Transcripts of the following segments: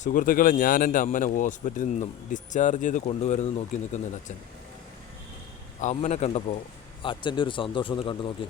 സുഹൃത്തുക്കളെ ഞാൻ എന്റെ അമ്മനെ ഹോസ്പിറ്റലിൽ നിന്നും ഡിസ്ചാർജ് ചെയ്ത് കൊണ്ടുവരുന്നത് നോക്കി നിൽക്കുന്നതിന് അച്ഛൻ. അമ്മനെ കണ്ടപ്പോൾ അച്ഛന്റെ ഒരു സന്തോഷം ഒന്ന് കണ്ടു നോക്കി.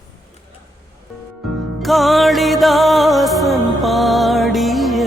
കാളിദാസൻ പാടിയ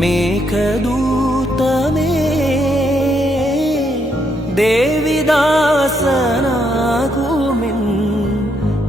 മേഘദൂതമേ ദേവിദാസനാകുമിൻ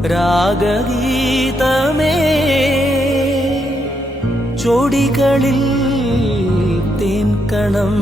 രാഗഗീതമേ. ചൊടികളിൽ തേൻകണം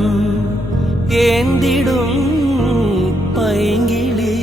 ഏന്തിടും പൈങ്കിളി.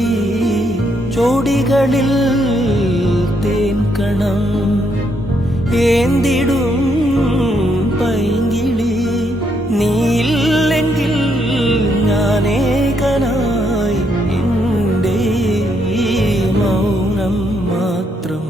ചോടികളിൽ തേൻകണം ഏന്തിടും പൈങ്കിളി. നീയില്ലെങ്കിൽ ഞാനേകനായി എന്റെ ഈ മൗനം മാത്രം.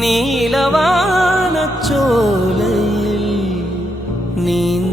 നീലവാനച്ചോലയിൽ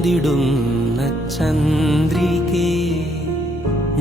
ചുവന്നിടുന്ന ചന്ദ്രികേ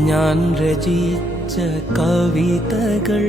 ഞാൻ രചിച്ച കവിതകൾ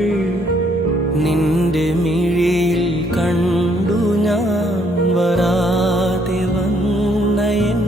നിന്റെ മിഴിയിൽ കണ്ടു ഞാൻ വരാതെ വന്നയൻ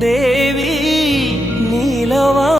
ദേവി നീലവാ